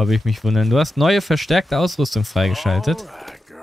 Habe ich mich wundern. Du hast neue verstärkte Ausrüstung freigeschaltet. Girl.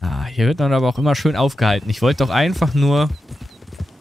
Ah, hier wird man aber auch immer schön aufgehalten. Ich wollte doch einfach nur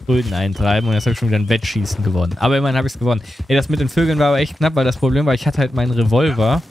Schulden eintreiben und jetzt habe ich schon wieder ein Wettschießen gewonnen. Aber immerhin habe ich es gewonnen. Ey, das mit den Vögeln war aber echt knapp, weil das Problem war, ich hatte halt meinen Revolver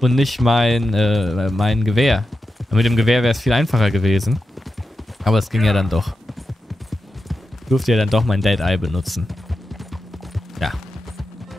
und nicht mein, äh, mein Gewehr. Mit dem Gewehr wäre es viel einfacher gewesen. Aber es ging ja dann doch. Ich durfte ja dann doch mein Dead Eye benutzen. Ja.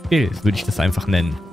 Skill würde ich das einfach nennen.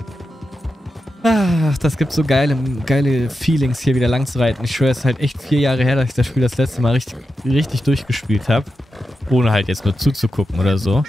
Ach, das gibt so geile, geile Feelings, hier wieder lang zu reiten. Ich schwöre, es ist halt echt vier Jahre her, dass ich das Spiel das letzte Mal richtig, richtig durchgespielt habe. Ohne halt jetzt nur zuzugucken oder so.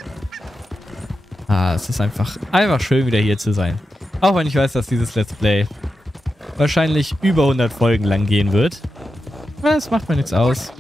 Ah, es ist einfach, einfach schön, wieder hier zu sein. Auch wenn ich weiß, dass dieses Let's Play wahrscheinlich über 100 Folgen lang gehen wird. Das macht mir nichts aus.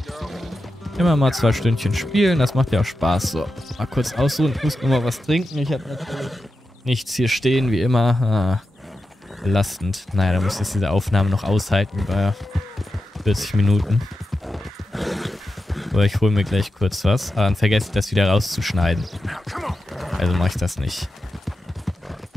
Immer mal zwei Stündchen spielen, das macht ja auch Spaß. So, mal kurz ausruhen. Ich muss nur mal was trinken. Ich habe nichts hier stehen, wie immer. Ah, belastend. Naja, da muss ich diese Aufnahme noch aushalten über 40 Minuten. Oder ich hole mir gleich kurz was. Aber dann vergesse ich das wieder rauszuschneiden. Also mache ich das nicht.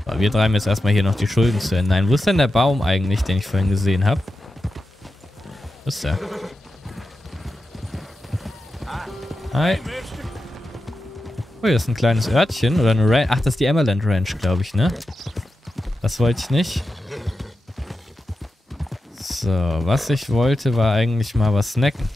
So, wir treiben jetzt erstmal hier noch die Schulden zu Ende. Nein, wo ist denn der Baum eigentlich, den ich vorhin gesehen habe? Wo ist der? Hi. Oh, hier ist ein kleines Örtchen oder eine Ranch. Ach, das ist die Emerald Ranch, glaube ich, ne? Das wollte ich nicht. So, was ich wollte, war eigentlich mal was snacken.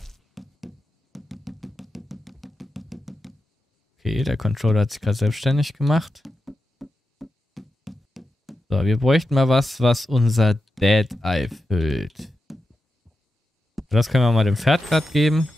Okay, der Controller hat sich gerade selbstständig gemacht. So, wir bräuchten mal was, was unser Dead Eye füllt. Das können wir mal dem Pferd gerade geben.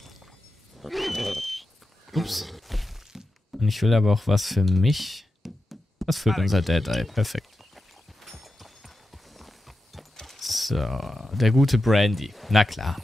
Ups. Und ich will aber auch was für mich. Was füllt unser Dead Eye? Perfekt. So, der gute Brandy. Na klar.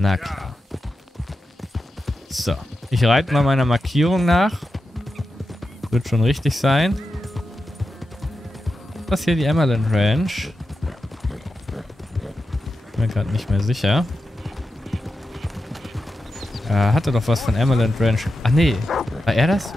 Na klar. So, ich reite mal meiner Markierung nach. Wird schon richtig sein. Das hier die Emerald Ranch. Bin mir gerade nicht mehr sicher. Äh, hatte doch was von Emerald Ranch. Ach nee, war er das?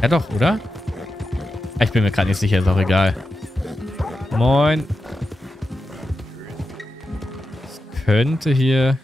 Ja doch, oder? Ich bin mir gerade nicht sicher, ist auch egal. Moin. Könnte hier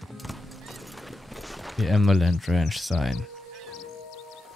die Emerald Ranch sein.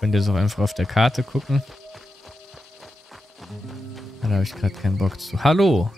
Könnt ihr so einfach auf der Karte gucken. Da habe ich gerade keinen Bock zu. Hallo.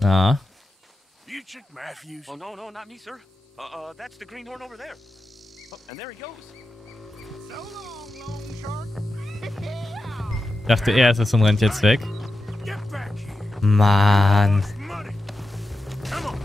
Na? Chick Matthews? Oh, no, no, not me, sir. Uh, uh, that's the greenhorn over there. Oh, and there he goes. So long, long shark. Dachte er ist es und rennt jetzt weg. Mann.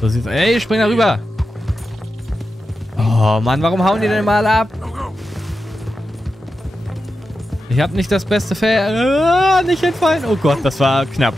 So sieht's. Ey, spring da rüber. Oh Mann, warum hauen die denn mal ab? Ich habe nicht das beste Pferd. Ah, nicht entfallen. Oh Gott, das war knapp.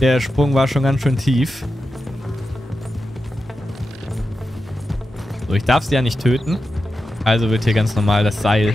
Der Sprung war schon ganz schön tief. So, ich darf sie ja nicht töten. Also wird hier ganz normal das Seil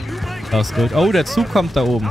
rausgeholt. Oh, der Zug kommt da oben.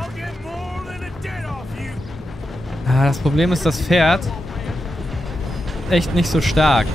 Ah, das Problem ist, das Pferd echt nicht so stark.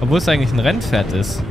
Obwohl es eigentlich ein Rennpferd ist.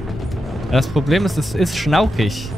Das Problem ist, es ist schnaukig.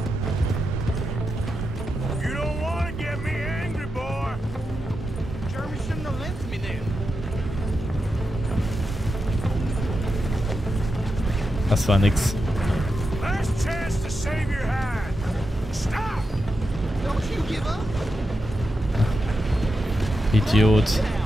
You don't want to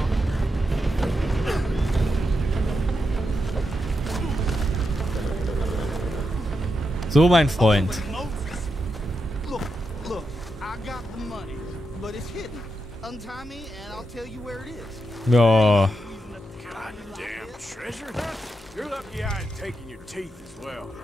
your teeth as well.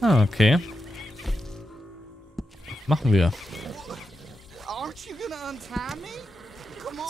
Ah, okay. Machen wir.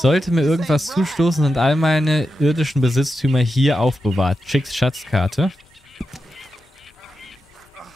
Sollte mir irgendwas zustoßen, sind all meine irdischen Besitztümer hier aufbewahrt. Chicks Schatzkarte.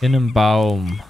In einem Baum.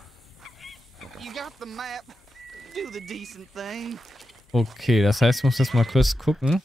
Okay, das heißt, ich muss das mal kurz gucken.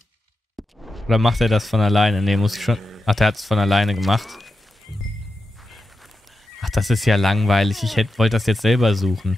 Oder macht er das von alleine? Ne, muss ich schon... Ach, der hat es von alleine gemacht. Ach, das ist ja langweilig. Ich hätte wollte das jetzt selber suchen.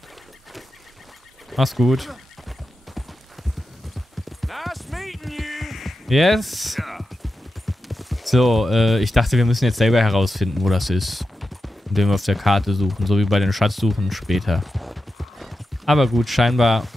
Mach's gut. Yes. So, äh, ich dachte, wir müssen jetzt selber herausfinden, wo das ist. Indem wir auf der Karte suchen, so wie bei den Schatzsuchen später. Aber gut, scheinbar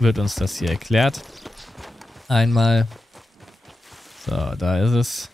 wird uns das hier erklärt. Einmal. So, da ist es.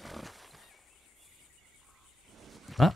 Na?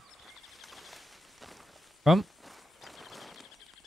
Komm.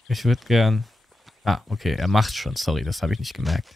Ich würde gern... Ah, okay, er macht schon. Sorry, das habe ich nicht gemerkt.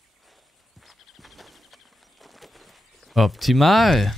Optimal.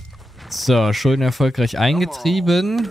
So, Schulden erfolgreich eingetrieben.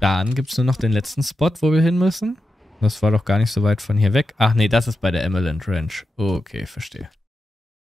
Dann gibt es nur noch den letzten Spot, wo wir hin müssen. Das war doch gar nicht so weit von hier weg. Ach nee, das ist bei der Emerald Ranch. Okay, verstehe.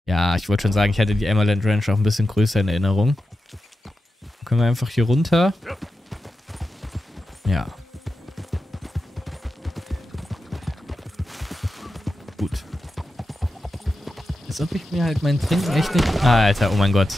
Ja, ich wollte schon sagen, ich hatte die Emerald Ranch auch ein bisschen größer in Erinnerung. Können wir einfach hier runter? Ja. Gut. Als ob ich mir halt meinen Trinken echt nicht... Ah, Alter, oh mein Gott.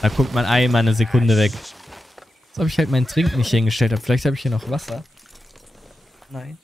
Da guckt man einmal eine Sekunde weg. Als ob ich halt meinen Trinken nicht hingestellt habe. Vielleicht habe ich hier noch Wasser. Nein.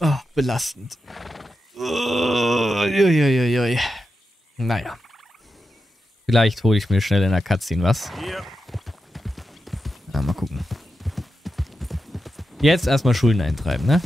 Oh, belastend. Uiuiuiui. Naja. Vielleicht hole ich mir schnell in der Cutscene was. Na, mal gucken. Jetzt erstmal Schulden eintreiben, ne?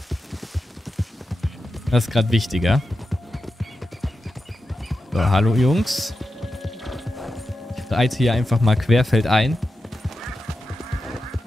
Das ist gerade wichtiger. So, hallo Jungs. Ich reite hier einfach mal querfeld ein.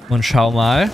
Und schau mal.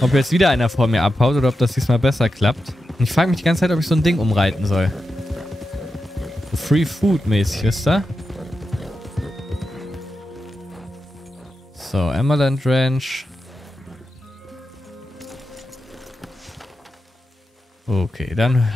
Ob jetzt wieder einer vor mir abhaut oder ob das diesmal besser klappt. Und ich frage mich die ganze Zeit, ob ich so ein Ding umreiten soll. So Free Food mäßig, wisst ihr? So, Emerald Ranch. Okay, dann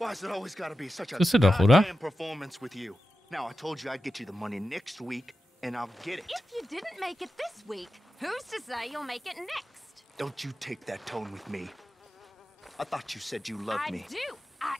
idea of the hole I'm in? Come on! Why's it always gotta be such a Bist du doch, oder? goddamn performance with you? Now, I told you I'd get you the money next week, and I'll get it. If you didn't make it this week, who's to say you'll make it next? Don't you take that tone with me. I thought you said you loved I me. do. I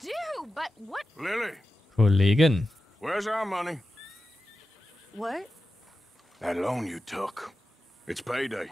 do, but what? Lily, Kollegen. where's our money? What? That loan you took. It's payday.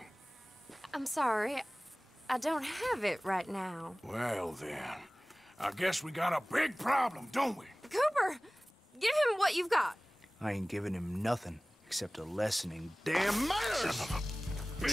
I'm sorry. I don't have it right now. Well then, I guess we got a big problem, don't we? Cooper, give him what you've got. I ain't giving him nothing except a lesson in damn manners.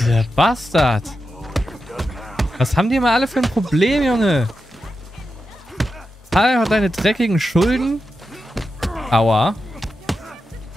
Der Bastard. Was haben die immer alle für ein Problem, Junge? Zahl hat deine dreckigen Schulden. Aua.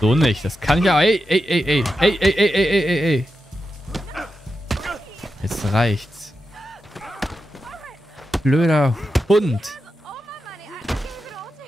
So nicht. Das kann ich ja. Ey, ey, ey, ey. Ey, ey, ey, ey, ey, ey, ey. Jetzt reicht's. Blöder Hund.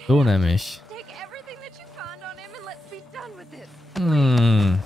So nämlich. Take everything that you find on him and let's be done with this. Hm.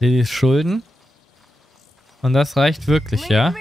Lillys Schulden. Und das reicht wirklich, ja?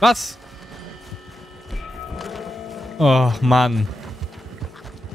Was? Oh, Mann.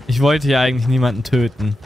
Ich wollte ja eigentlich niemanden töten.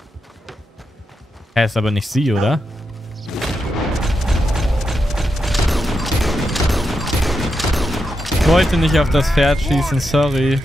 Er ist aber nicht sie, oder? Ich wollte nicht auf das Pferd schießen, sorry.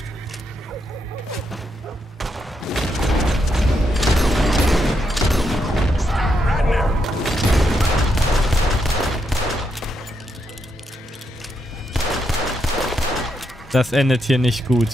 Das endet hier nicht gut.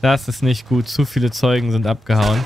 Das ist nicht gut. Zu viele Zeugen sind abgehauen.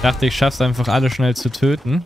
Dachte, ich schaff's einfach alle schnell zu töten.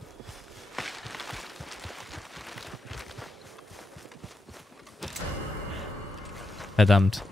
Verdammt.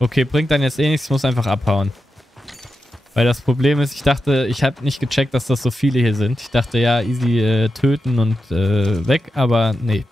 Okay, bringt dann jetzt eh nichts, muss einfach abhauen. Weil das Problem ist, ich dachte, ich habe nicht gecheckt, dass das so viele hier sind. Ich dachte, ja, easy äh, töten und äh, weg, aber nee.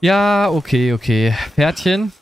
Ja, okay, okay. Pferdchen,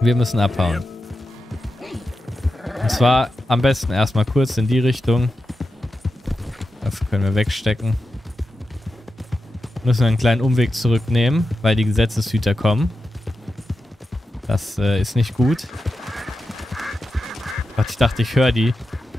wir müssen abhauen. Und zwar am besten erstmal kurz in die Richtung. Dafür können wir wegstecken. Müssen wir einen kleinen Umweg zurücknehmen, weil die Gesetzeshüter kommen. Das äh, ist nicht gut. Dachte, ich höre die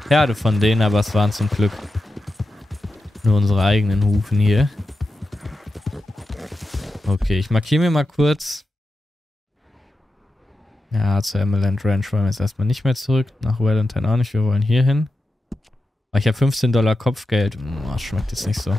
Herde von denen, aber es waren zum Glück nur unsere eigenen Hufen hier. Okay, ich markiere mir mal kurz. Ja, zur Emerald Ranch wollen wir jetzt erstmal nicht mehr zurück. Nach Valentine auch nicht. Wir wollen hier hin. Ich habe 15 Dollar Kopfgeld. Oh, schmeckt jetzt nicht so.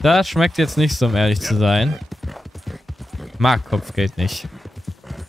Das schmeckt jetzt nicht so, um ehrlich zu sein. Mag Kopfgeld nicht.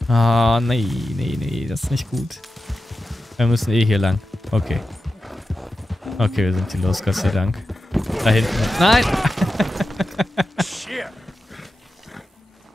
Ah, oh, nee, nee, nee, das ist nicht gut. Wir müssen eh hier lang. Okay. Okay, wir sind hier los, Gott sei Dank. Da hinten. Nein!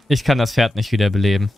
ich kann das Pferd nicht wiederbeleben.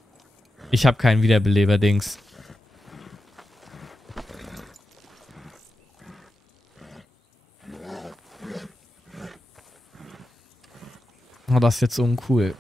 Ich habe keinen Wiederbeleber-Dings. Oh, das ist jetzt uncool.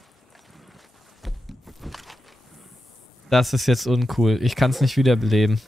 Das ist jetzt uncool. Ich kann es nicht wiederbeleben.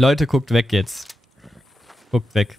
Leute, guckt weg jetzt. Guckt weg.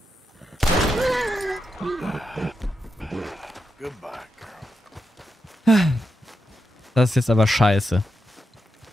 Das ist jetzt aber scheiße.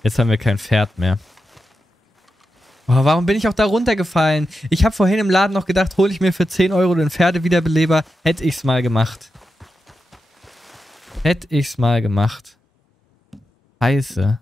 Jetzt haben wir kein Pferd mehr. Oh, warum bin ich auch da runtergefallen? Ich habe vorhin im Laden noch gedacht, hole ich mir für 10 Euro den Pferdewiederbeleber. Hätte ich's mal gemacht. Hätte ich's mal gemacht. Scheiße.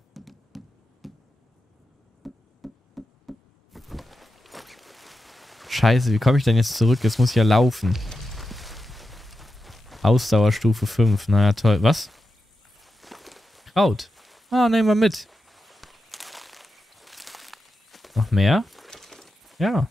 Scheiße, wie komme ich denn jetzt zurück? Jetzt muss ich ja laufen. Ausdauerstufe 5. Naja, toll. Was? Kraut. Ah, nehmen wir mit. Noch mehr? Ja.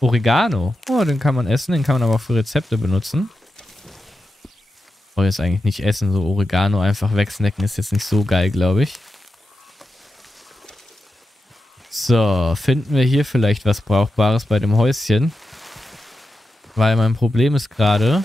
Oregano. Oh, den kann man essen. Den kann man aber auch für Rezepte benutzen. Oh, jetzt eigentlich nicht essen. So Oregano einfach wegsnacken ist jetzt nicht so geil, glaube ich. So, finden wir hier vielleicht was Brauchbares bei dem Häuschen. Weil mein Problem ist gerade...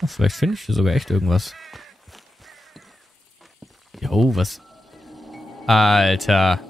Oh, vielleicht finde ich hier sogar echt irgendwas. Jo, was... Alter.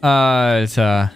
Alter.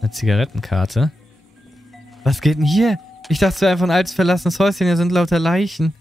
Eine Zigarettenkarte. Was geht denn hier? Ich dachte, es wäre einfach ein altes verlassenes Häuschen. Hier sind lauter Leichen.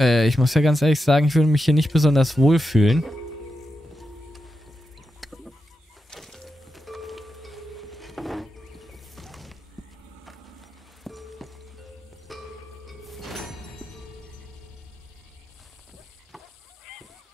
Äh, ich muss ja ganz ehrlich sagen, ich würde mich hier nicht besonders wohlfühlen.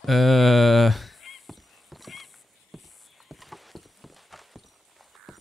Äh.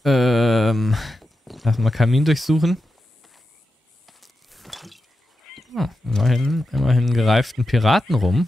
Ähm. Lass mal Kamin durchsuchen. Ah, immerhin, gereiften Piraten rum.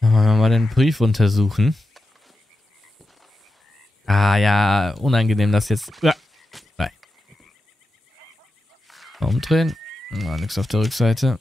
Dann wollen wir mal den Brief untersuchen. Ah ja, unangenehm das jetzt. Ja. Nein. Mal umdrehen. War nichts auf der Rückseite.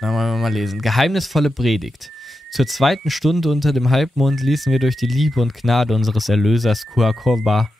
Dann wollen wir mal lesen. Geheimnisvolle Predigt. Zur zweiten Stunde unter dem Halbmond ließen wir durch die Liebe und Gnade unseres Erlösers Kuakoba,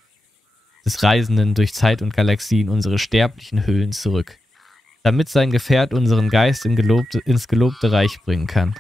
des Reisenden durch Zeit und Galaxien, unsere sterblichen Höhlen zurück, damit sein Gefährt unseren Geist in gelobte, ins gelobte Reich bringen kann,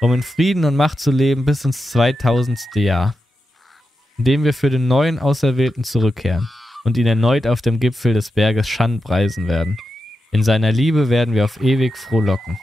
um in Frieden und Macht zu leben bis ins 2000. Jahr, indem wir für den neuen Auserwählten zurückkehren und ihn erneut auf dem Gipfel des Berges Shan preisen werden. In seiner Liebe werden wir auf ewig frohlocken.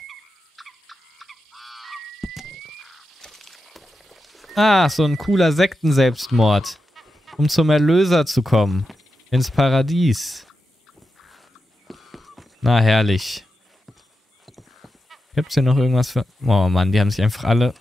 Ah, so ein cooler Sektenselbstmord. Um zum Erlöser zu kommen. Ins Paradies. Na, herrlich. Gibt's hier noch irgendwas für... Oh Mann, die haben sich einfach alle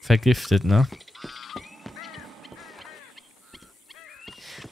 vergiftet, ne?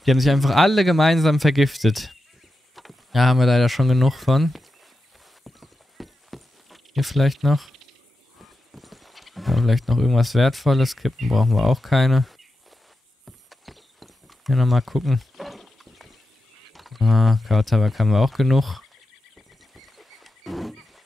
Die haben sich einfach alle gemeinsam vergiftet. Da haben wir leider schon genug von. Hier vielleicht noch. Ja, vielleicht noch irgendwas Wertvolles. Kippen brauchen wir auch keine. Hier nochmal gucken. Ah, Kautabak haben wir auch genug.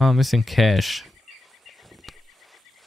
Ah, ein bisschen Cash.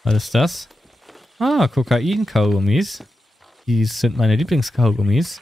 Was ist das? Ah, Kokain-Kaugummis. Die sind meine Lieblingskaugummis.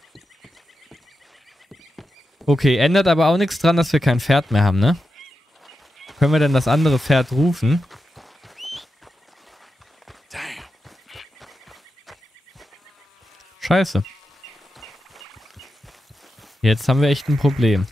Okay, ändert aber auch nichts dran, dass wir kein Pferd mehr haben, ne? Können wir denn das andere Pferd rufen? Scheiße. Jetzt haben wir echt ein Problem.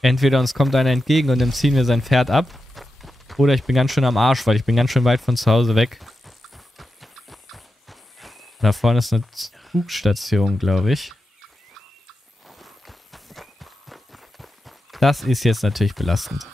Entweder uns kommt einer entgegen und dann ziehen wir sein Pferd ab. Oder ich bin ganz schön am Arsch, weil ich bin ganz schön weit von zu Hause weg. Da vorne ist eine Zugstation, glaube ich. Das ist jetzt natürlich belastend.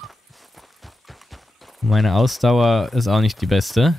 Meine Ausdauer ist auch nicht die beste.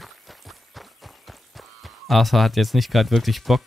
Arthur hat jetzt nicht gerade wirklich Bock,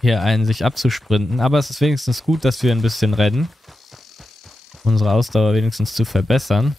hier einen sich abzusprinten. Aber es ist wenigstens gut, dass wir ein bisschen rennen. Unsere Ausdauer wenigstens zu verbessern.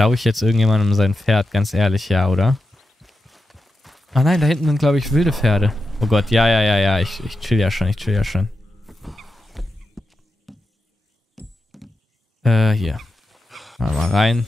Glaube ich jetzt irgendjemandem sein Pferd? Ganz ehrlich, ja, oder? Ah nein, da hinten sind, glaube ich, wilde Pferde. Oh Gott, ja, ja, ja, ja. Ich, ich chill ja schon, ich chill ja schon. Äh, hier. Mal, mal rein.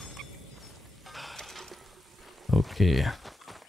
Okay.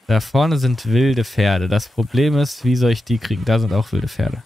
Da vorne sind wilde Pferde. Das Problem ist, wie soll ich die kriegen? Da sind auch wilde Pferde.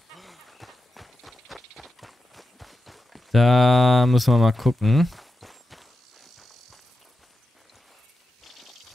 Da müssen wir mal gucken.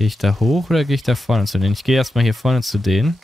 Gehe ich da hoch oder gehe ich da vorne zu denen? Ich gehe erstmal hier vorne zu denen.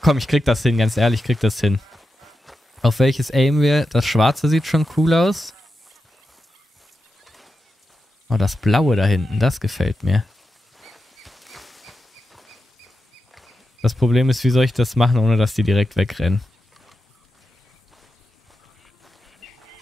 Komm, ich krieg das hin, ganz ehrlich, ich krieg das hin. Auf welches aimen wir? Das schwarze sieht schon cool aus. Oh, das blaue da hinten, das gefällt mir. Das Problem ist, wie soll ich das machen, ohne dass die direkt wegrennen?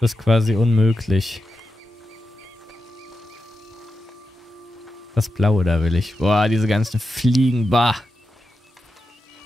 Das ist quasi unmöglich. Das blaue da will ich. Boah, diese ganzen Fliegen. Bah.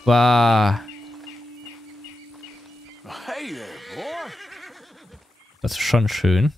Bah. Das ist schon schön.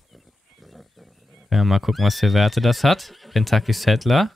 Ja, mal gucken, was für Werte das hat. Kentucky Settler.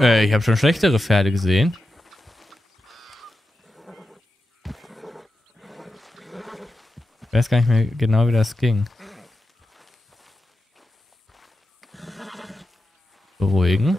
Äh, ich habe schon schlechtere Pferde gesehen. Ich weiß gar nicht mehr genau, wie das ging. Beruhigen.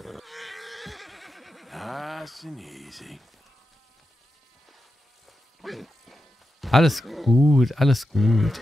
Alles gut, alles gut.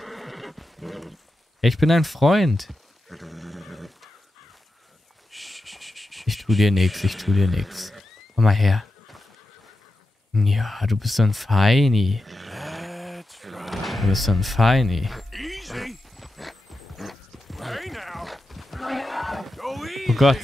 Ich bin ein Freund. Ich tu dir nix, ich tu dir nix. Komm mal her. Ja, du bist so ein Feini. Du bist so ein Feini. Oh Gott.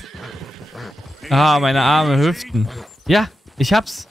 Ah, meine arme Hüften. Ja, ich hab's.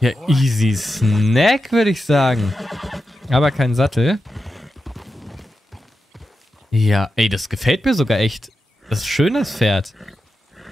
Ja, easy Snack, würde ich sagen. Aber kein Sattel. Ja, ey, das gefällt mir sogar echt. Das ist ein schönes Pferd.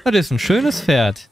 Das ist ein schönes Pferd.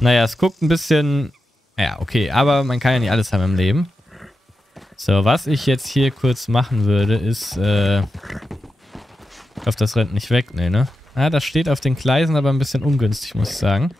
Naja, es guckt ein bisschen... Ja, okay, aber man kann ja nicht alles haben im Leben. So, was ich jetzt hier kurz machen würde, ist... Äh, ich hoffe, das rennt nicht weg. Nee, ne? Ah, das steht auf den Gleisen, aber ein bisschen ungünstig, muss ich sagen.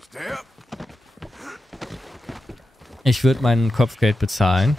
Ich würde mein Kopfgeld bezahlen.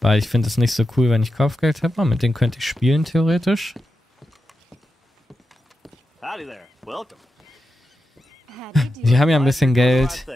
Weil ich finde es nicht so cool, wenn ich Kopfgeld habe. Mit denen könnte ich spielen, theoretisch. Die haben ja ein bisschen Geld,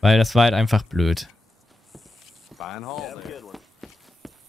weil das war halt einfach blöd.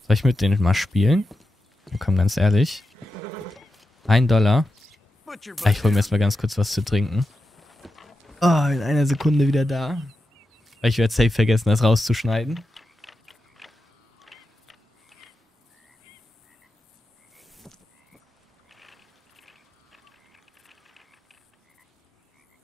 Soll ich mit denen mal spielen? Komm, ganz ehrlich. Ein Dollar. Ah, ich hole mir erstmal ganz kurz was zu trinken. Oh, in einer Sekunde wieder da. Ich werde safe vergessen, das rauszuschneiden.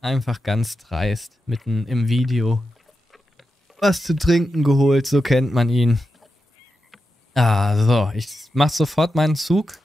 Einfach ganz dreist, mitten im Video. Was zu trinken geholt, so kennt man ihn. Ah, so, ich mach sofort meinen Zug.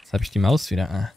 Jetzt habe ich die Maus wieder. Ah.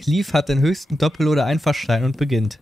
Cleave hat den höchsten Doppel- oder Einfachstein und beginnt.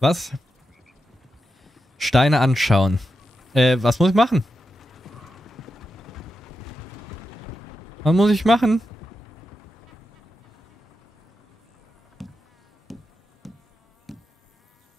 Was? Steine anschauen. Äh, was muss ich machen? Was muss ich machen?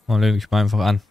Und lege ich mal einfach an.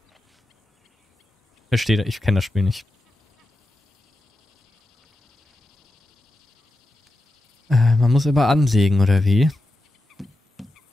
Verstehe, ich kenne das Spiel nicht. Äh, man muss immer ansägen, oder wie?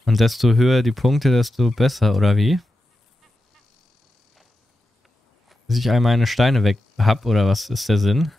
Und desto höher die Punkte, desto besser, oder wie? Dass ich all meine Steine weg habe, oder was ist der Sinn?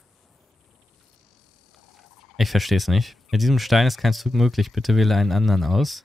Ich verstehe es nicht. Mit diesem Stein ist kein Zug möglich. Bitte wähle einen anderen aus.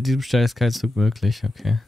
Mit diesem Stein ist kein Zug möglich. Okay.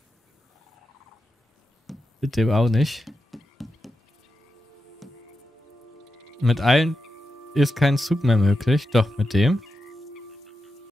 Mit dem auch nicht. Mit allen ist kein Zug mehr möglich. Doch, mit dem.